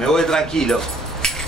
me voy tranquilo,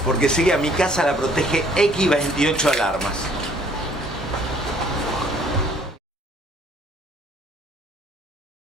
porque sé que a mi casa la protege X28 alarmas.